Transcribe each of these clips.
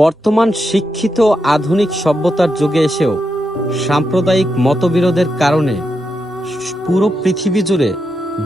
বর্তমান শিক্ষিত আধুনিক সভ্যতার যুগে এসেও সাম্প্রদায়িক মতবিরোধের কারণে পুরো পৃথিবী জুড়ে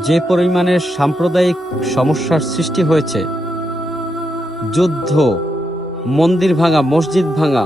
যে পরিমাণের সাম্প্রদায়িক সমস্যার সৃষ্টি হয়েছে, যুদ্ধ, মন্দির ভাঙা, মসজিদ ভাঙা,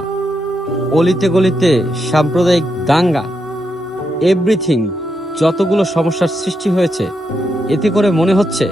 অলিতে গলিতে সাম্প্রদায়িক দাঙ্গা এভরিথিং যতগুলো সমস্যার সৃষ্টি হয়েছে, এতে করে মনে হচ্ছে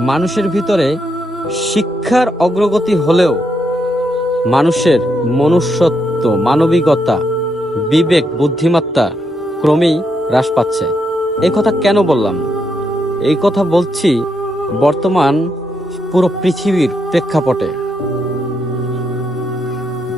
মানুষের ভিতরে শিক্ষার অগ্রগতি হলেও মানুষের মনুষ্যত্ব, মানবিকতা, বিবেক, বুদ্ধিমত্তা ক্রমেই হ্রাস পাচ্ছে। এই কথা কেন বললাম? এই কথা বলছি বর্তমান পুরো পৃথিবীর প্রেক্ষাপটে।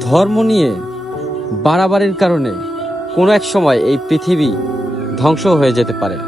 ধর্ম নিয়ে বাড়াবাড়ির কারণে কোনো এক সময় এই পৃথিবী ধ্বংস হয়ে যেতে পারে।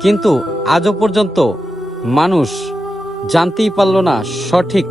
কিন্তু আজও পর্যন্ত মানুষ জানতেই পারল না সঠিক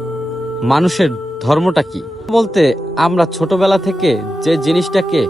মানুষের ধর্মটা কি? বলতে আমরা ছোটবেলা থেকে যে জিনিসটাকে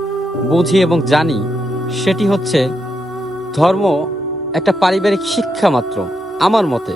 বুঝি এবং জানি, সেটি হচ্ছে ধর্ম একটা পারিবারিক শিক্ষা মাত্র, আমার মতে।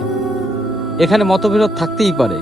এখানে মতবিরোধ থাকতেই পারে।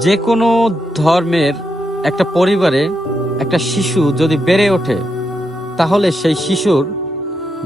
যে কোনো ধর্মের একটা পরিবারে একটা শিশু যদি বেড়ে ওঠে, তাহলে সেই শিশুর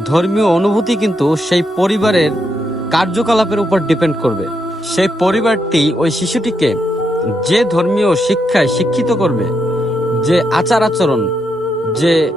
ধর্মীয় অনুভূতি কিন্তু সেই পরিবারের কার্যকলাপের উপর ডিপেন্ড করবে। সেই পরিবারটি ওই শিশুটিকে যে ধর্মীয় শিক্ষায় শিক্ষিত করবে, যে আচার আচরণ, যে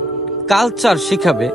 কালচার শিখাবে,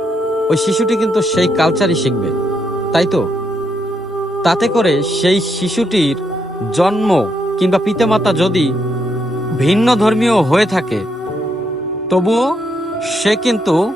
ওই শিশুটি কিন্তু সেই কালচারই শিখবে। তাই তো? তাতে করে সেই শিশুটির জন্ম কিংবা পিতামাতা যদি ভিন্ন ধর্মীয় হয়ে থাকে, তবুও সে কিন্তু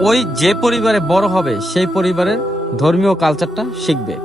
ওই যে পরিবারে বড় হবে, সেই পরিবারের ধর্মীয় কালচারটা শিখবে।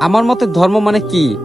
আমার মতে ধর্ম মানে কি?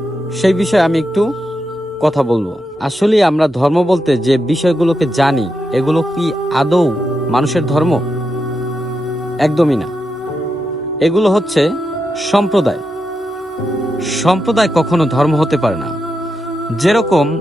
সেই বিষয়ে আমি একটু কথা বলব। আসলে আমরা ধর্ম বলতে যে বিষয়গুলোকে জানি, এগুলো কি আদৌ মানুষের ধর্ম? একদমই না। এগুলো হচ্ছে সম্প্রদায়। সম্প্রদায় কখনো ধর্ম হতে পারে না। যেরকম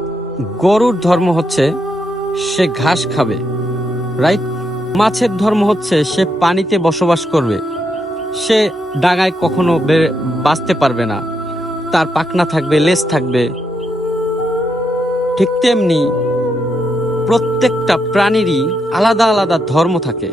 গরুর ধর্ম হচ্ছে, সে ঘাস খাবে, রাইট? মাছের ধর্ম হচ্ছে, সে পানিতে বসবাস করবে, সে ডাঙায় কখনো বাঁচতে পারবে না। তার পাখনা থাকবে, লেজ থাকবে। ঠিক তেমনি প্রত্যেকটা প্রাণীরই আলাদা আলাদা ধর্ম থাকে।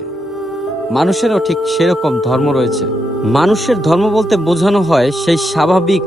মানুষেরও ঠিক সেরকম ধর্ম রয়েছে। মানুষের ধর্ম বলতে বোঝানো হয় সেই স্বাভাবিক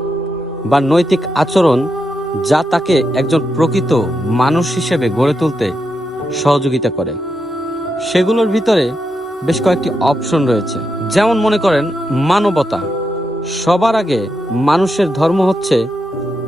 বা নৈতিক আচরণ যা তাকে একজন প্রকৃত মানুষ হিসেবে গড়ে তুলতে সহযোগিতা করে। সেগুলোর ভিতরে বেশ কয়েকটি অপশন রয়েছে। যেমন মনে করেন মানবতা। সবার আগে মানুষের ধর্ম হচ্ছে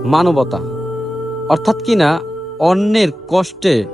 মানবতা। অর্থাৎ কিনা অন্যের কষ্টে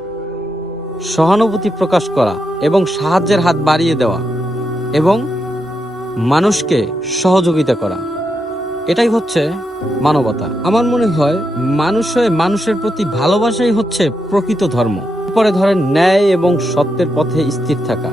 সহানুভূতি প্রকাশ করা এবং সাহায্যের হাত বাড়িয়ে দেওয়া এবং মানুষকে সহযোগিতা করা। এটাই হচ্ছে মানবতা। আমার মনে হয় মানুষ হয়ে মানুষের প্রতি ভালোবাসাই হচ্ছে প্রকৃত ধর্ম। পরে ধরেন ন্যায় এবং সত্যের পথে স্থির থাকা।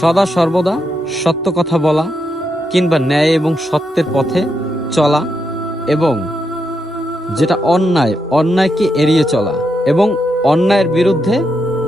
সদা সর্বদা সত্য কথা বলা কিংবা ন্যায় এবং সত্যের পথে চলা এবং যেটা অন্যায়, অন্যায়কে এড়িয়ে চলা এবং অন্যায়ের বিরুদ্ধে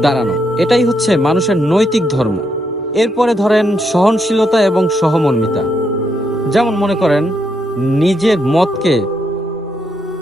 দাঁড়ানো। এটাই হচ্ছে মানুষের নৈতিক ধর্ম। এরপরে ধরেন সহনশীলতা এবং সহমর্মিতা। যেমন মনে করেন, নিজের মতকে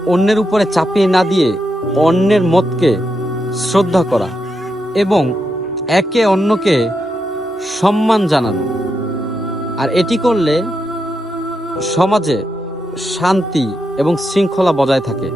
অন্যের উপরে চাপিয়ে না দিয়ে অন্যের মতকে শ্রদ্ধা করা এবং একে অন্যকে সম্মান জানানো। আর এটি করলে সমাজে শান্তি এবং শৃঙ্খলা বজায় থাকে।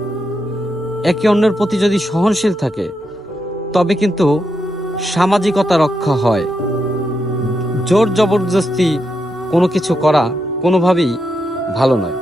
একে অন্যের প্রতি যদি সহনশীল থাকে, তবে কিন্তু সামাজিকতা রক্ষা হয়। জোর জবরদস্তি কোনো কিছু করা কোনোভাবেই ভালো নয়।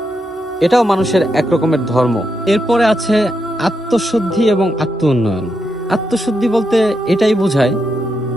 এটাও মানুষের এক রকমের ধর্ম। এরপরে আছে আত্মশুদ্ধি এবং আত্ম উন্নয়ন আত্মশুদ্ধি বলতে এটাই বোঝায়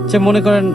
যে মনে করেন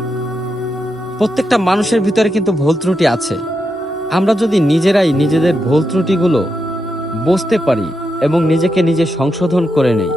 প্রত্যেকটা মানুষের ভিতরে কিন্তু ভুল ত্রুটি আছে। আমরা যদি নিজেরাই নিজেদের ভুল ত্রুটিগুলো বুঝতে পারি এবং নিজেকে নিজে সংশোধন করে নেই,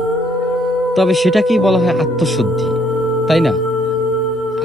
তবে সেটাকেই বলা হয় আত্মশুদ্ধি, তাই না?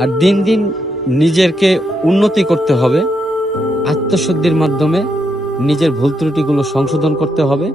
আর দিন দিন নিজেরকে উন্নতি করতে হবে, আত্মশুদ্ধির মাধ্যমে নিজের ভুল ত্রুটিগুলো সংশোধন করতে হবে,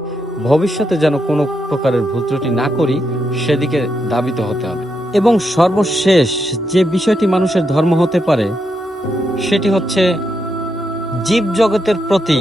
ভবিষ্যতে যেন কোনো প্রকারের ভুল ত্রুটি না করি, সেদিকে দাবিত হতে হবে। এবং সর্বশেষ যে বিষয়টি মানুষের ধর্ম হতে পারে, সেটি হচ্ছে জীব জগতের প্রতি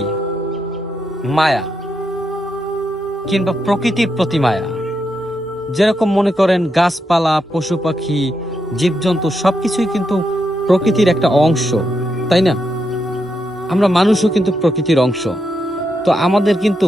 মায়া কিংবা প্রকৃতির প্রতি মায়া। যেরকম মনে করেন গাছপালা, পশু পাখি, জীবজন্তু সব কিছুই কিন্তু প্রকৃতির একটা অংশ, তাই না? আমরা মানুষও কিন্তু প্রকৃতির অংশ। তো আমাদের কিন্তু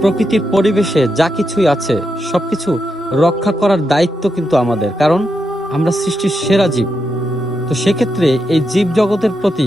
প্রকৃতির পরিবেশে যা কিছুই আছে সব কিছু রক্ষা করার দায়িত্ব কিন্তু আমাদের, কারণ আমরা সৃষ্টির সেরা জীব। তো সেক্ষেত্রে এই জীব জগতের প্রতি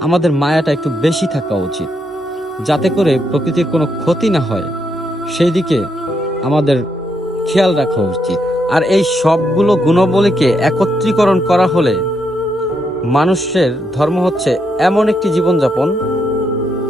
আমাদের মায়াটা একটু বেশি থাকা উচিত, যাতে করে প্রকৃতির কোনো ক্ষতি না হয়। সেই দিকে আমাদের খেয়াল রাখা উচিত। আর এই সবগুলো গুণবলীকে একত্রীকরণ করা হলে মানুষের ধর্ম হচ্ছে এমন একটি জীবনযাপন,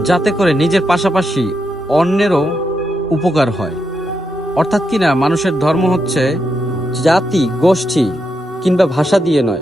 যাতে করে নিজের পাশাপাশি অন্যেরও উপকার হয়। অর্থাৎ কিনা মানুষের ধর্ম হচ্ছে জাতি, গোষ্ঠী কিংবা ভাষা দিয়ে নয়।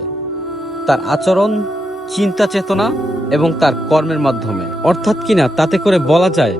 তার আচরণ, চিন্তা চেতনা এবং তার কর্মের মাধ্যমে। অর্থাৎ কিনা তাতে করে বলা যায়,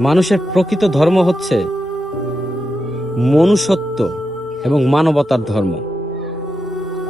মানুষের প্রকৃত ধর্ম হচ্ছে মনুষ্যত্ব এবং মানবতার ধর্ম।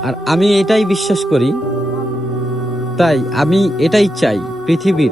আর আমি এটাই বিশ্বাস করি, তাই আমি এটাই চাই পৃথিবীর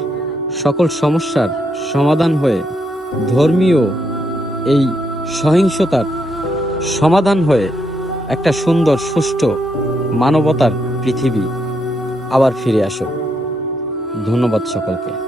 সকল সমস্যার সমাধান হয়ে ধর্মীয় এই সহিংসতার সমাধান হয়ে একটা সুন্দর, সুষ্ঠু মানবতার পৃথিবী আবার ফিরে আসো ধন্যবাদ সকলকে।